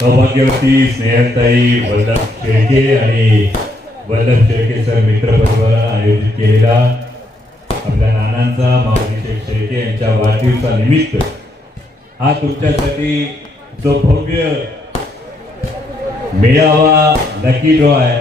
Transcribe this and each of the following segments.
सौभाग्यवती स्नेहताई वल्लभ शेळके आणि वल्लभ शेळके सर मित्र परिवारानं आयोजित केलेला आपल्या नानांचा माऊली शेळके यांच्या वाढदिवसानिमित्त हा तुमच्यासाठी जो भव्य मेळावा लकी ड्रॉ आहे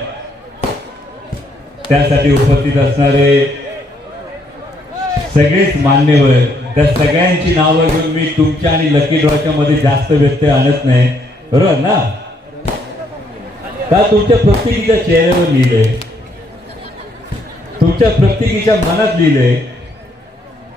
त्यासाठी उपस्थित असणारे सगळेच मान्यवर त्या सगळ्यांची नावं घेऊन मी तुमच्या आणि लकी ड्रॉच्या मध्ये जास्त व्यत्यय आणत नाही. बरोबर ना का तुमच्या प्रत्येकीच्या चेहऱ्यावर लिहिलंय तुमच्या प्रत्येकीच्या मनात लिहिलंय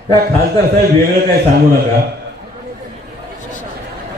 का खासदार साहेब वेगळं काय सांगू नका?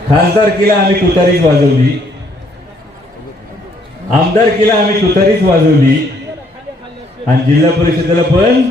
खासदार केला आम्ही तुतारीच वाजवली. आमदार केला आम्ही तुतारीच वाजवली. आणि जिल्हा परिषदेला पण?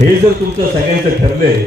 हे जर तुमचं सगळ्यांचं ठरलंय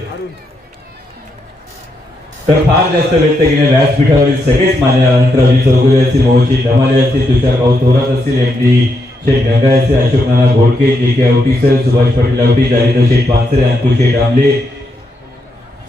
तर फार जास्त व्यक्त केले व्यासपीठावरील सगळेच मान्य अंतरावली चौगुले असतील मोहची धमाले असतील तुषार भाऊ थोरात असतील एम डी शेठ गंगा असतील Ashok Nana Ghodke J K Awati sir Subhash Patil Awati Jalinder Sheth Pansare Ankush Sheth Amle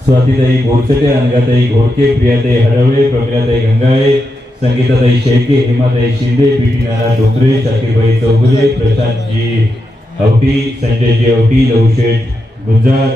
स्वातीताई बोरचटे अनगाताई घोडके प्रियाताई हरवळे प्रमिलाताई गंगाळे संगीताताई शेळके हेमाताई शिंदे पी टी नाना डोंगरे शाकीरबाई चौगुले प्रशांतजी आवटी संजयजी आवटी लवशेठ गुंजार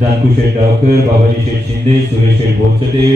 जानकू शेठ डावकर बाबाजी शेठ शिंदे सुरेश शेठ बोरचटे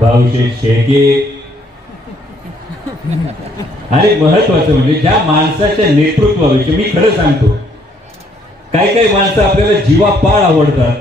भाऊ शेठ शेळके आणि महत्वाचं म्हणजे ज्या माणसाच्या नेतृत्वाविषयी मी खरं सांगतो काही काही माणसं आपल्याला जीवापाड आवडतात.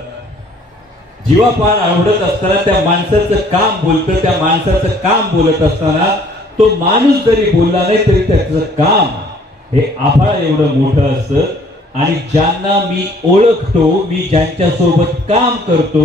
जीवापाड आवडत असताना त्या माणसाचं काम बोलतं त्या माणसाचं काम बोलत असताना तो माणूस जरी बोलला नाही तरी त्याचं काम हे आभाळ एवढं मोठं असतं. आणि ज्यांना मी ओळखतो मी ज्यांच्या सोबत काम करतो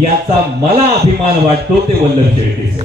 याचा मला अभिमान वाटतो ते वल्लभ शेळके सर.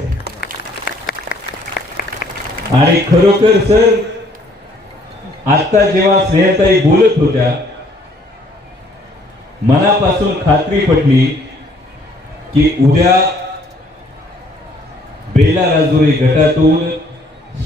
आणि खरोखर सर आता जेव्हा स्नेहताई बोलत होत्या मनापासून खात्री पटली की उद्या बेला राजुरी गटातून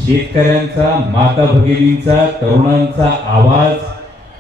शेतकऱ्यांचा माता भगिनींचा तरुणांचा आवाज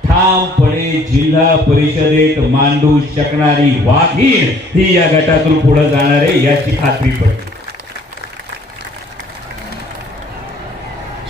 ठामपणे जिल्हा परिषदेत मांडू शकणारी वाघीण ही या गटातून पुढे जाणार आहे याची खात्री पडली.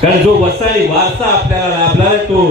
कारण जो वसाळी वारसा आपल्याला लाभला तो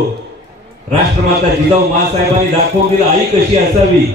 राष्ट्रमाता जिजाऊ मासाहेबांनी दाखवून दिला आई कशी असावी?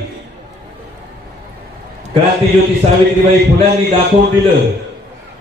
क्रांती ज्योती सावित्रीबाई फुल्यांनी दाखवून दिलं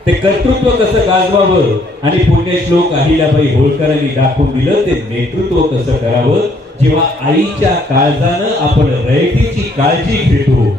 ते कर्तृत्व कसं गाजवावं आणि पुण्यश्लोक अहिल्याबाई होळकरांनी दाखवून दिलं ते नेतृत्व कसं करावं? जेव्हा आईच्या काळजानं आपण रयतेची काळजी घेतो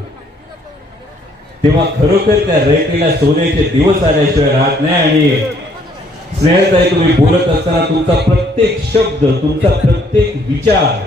तेव्हा खरोखर त्या रयतीला सोन्याचे दिवस आल्याशिवाय राहत नाही आणि स्नेहताई तुम्ही बोलत असताना तुमचा प्रत्येक शब्द तुमचा प्रत्येक विचार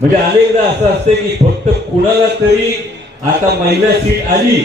म्हणजे अनेकदा असं असते की फक्त कुणाला तरी आता महिला सीट आली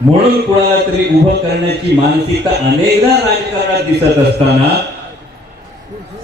म्हणून कुणाला तरी उभं करण्याची मानसिकता अनेकदा राजकारणात दिसत असताना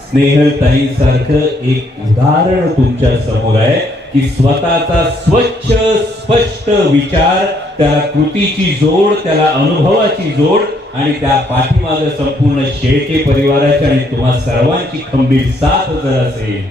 स्नेहलताई सारखं एक उदाहरण तुमच्यासमोर आहे की स्वतःचा स्वच्छ स्पष्ट विचार त्याला कृतीची जोड त्याला अनुभवाची जोड आणि त्या पाठीमाग संपूर्ण शेळके परिवाराची आणि तुम्हा सर्वांची खंबीर साथ जर असेल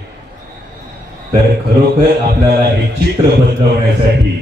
तर खरोखर आपल्याला हे चित्र बदलवण्यासाठी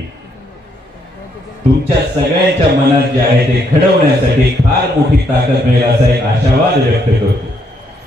तुमच्या सगळ्यांच्या मनात जे आहे ते घडवण्यासाठी फार मोठी ताकद मिळेल असा एक आशावाद व्यक्त करतो.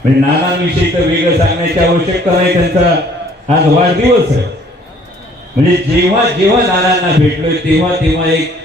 म्हणजे नानांविषयी तर वेगळं सांगण्याची आवश्यकता नाही त्यांचा. आज वाढदिवस आहे. म्हणजे जेव्हा जेव्हा नानांना भेटलोय तेव्हा तेव्हा एक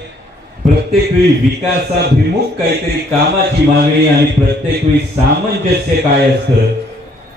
प्रत्येक वेळी विकासाभिमुख काहीतरी कामाची मागणी आणि प्रत्येक वेळी सामंजस्य काय असतं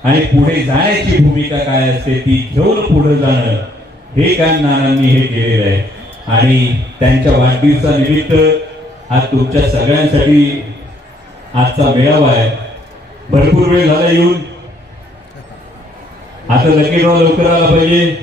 आणि पुढे जाण्याची भूमिका काय असते ती घेऊन पुढे जाणं हे काम नानांनी हे केलेलं आहे. आणि त्यांच्या वाढदिवसानिमित्त आज तुमच्या सगळ्यांसाठी आजचा मेळावा आहे. भरपूर वेळ झाला येऊन. आता लकी लवकर आला पाहिजे.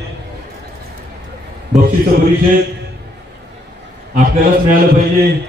बक्षीस परिषद आपल्यालाच मिळालं पाहिजे.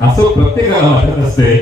असं प्रत्येकाला वाटत असते.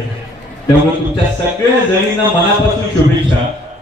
त्यामुळे तुमच्या सगळ्या जणींना मनापासून शुभेच्छा.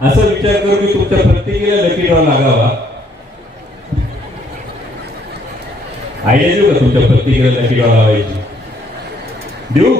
असं विचार करू की तुमच्या प्रत्येकीला लकी ड्रॉ लागावा. आयडिया देऊ का तुमच्या प्रत्येकाला लकी लावायची देऊ?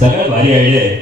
सगळ्यात भारी आयडिया आहे.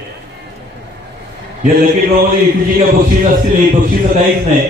या लकी ड्रॉमध्ये इथे जे काही बक्षीस असतील हे बक्षीस काहीच नाही.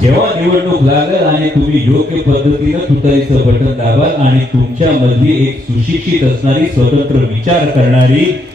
जेव्हा निवडणूक लागेल आणि तुम्ही योग्य पद्धतीनं तुतारीचं बटन दाबाल आणि तुमच्या मधली एक सुशिक्षित असणारी स्वतंत्र विचार करणारी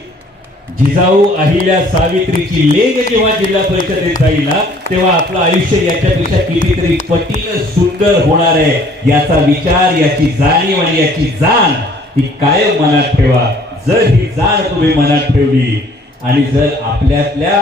जिजाऊ अहिल्या सावित्रीची लेख जेव्हा जिल्हा परिषदेत जाईल ना तेव्हा आपलं आयुष्य याच्यापेक्षा कितीतरी पटीनं सुंदर होणार आहे. याचा विचार याची जाणीव आणि याची जाण ही कायम मनात ठेवा. जर ही जाण तुम्ही मनात ठेवली आणि जर आपल्यातल्या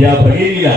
या भगिनीला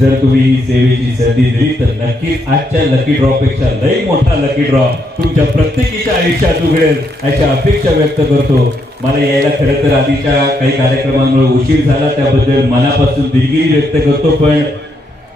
जर तुम्ही ही सेवेची संधी दिली तर नक्कीच आजच्या लकी ड्रॉ पेक्षा लई मोठा लकी ड्रॉ तुमच्या प्रत्येकीच्या आयुष्यात उघडेल अशा अपेक्षा व्यक्त करतो. मला यायला खरं तर आधीच्या काही कार्यक्रमांमुळे उशीर झाला त्याबद्दल मनापासून दिलगिरी व्यक्त करतो पण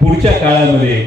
पुढच्या काळामध्ये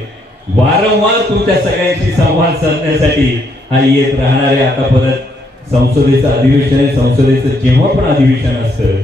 वारंवार तुमच्या सगळ्यांशी संवाद साधण्यासाठी हा येत राहणारे आता परत संसदेचं अधिवेशन आहे संसदेचं जेव्हा पण अधिवेशन असतं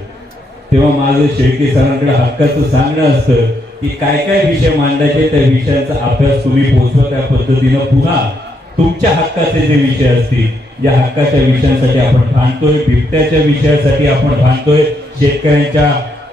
तेव्हा माझं शेळके सरांकडे हक्काचं सांगणं असतं की काय काय विषय मांडायचे त्या विषयांचा अभ्यास तुम्ही पोचवा त्या पद्धतीनं. पुन्हा तुमच्या हक्काचे जे विषय असतील या हक्काच्या विषयांसाठी आपण भांडतोय बिबट्याच्या विषयासाठी आपण भांडतोय शेतकऱ्यांच्या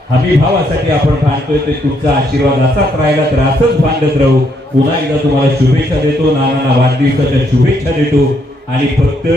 हमी भावासाठी आपण भांडतोय ते तुमचा आशीर्वाद असाच राहिला तर असंच भांडत राहू. पुन्हा एकदा तुम्हाला शुभेच्छा देतो नानांना वाढदिवसाच्या शुभेच्छा देतो. आणि फक्त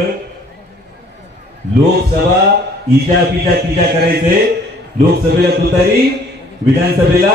लोकसभा इजा पिजा तिजा करायचे लोकसभेला तुतारी विधानसभेला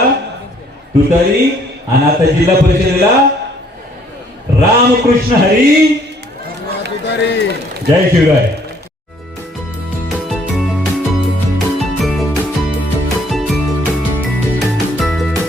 तुतारी आणि आता जिल्हा परिषदेला रामकृष्ण हरी. जय शिवराय.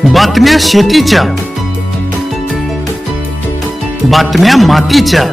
बातम्या शेतीच्या बातम्या मातीच्या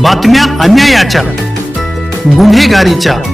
बातम्या अन्यायाच्या गुन्हेगारीच्या.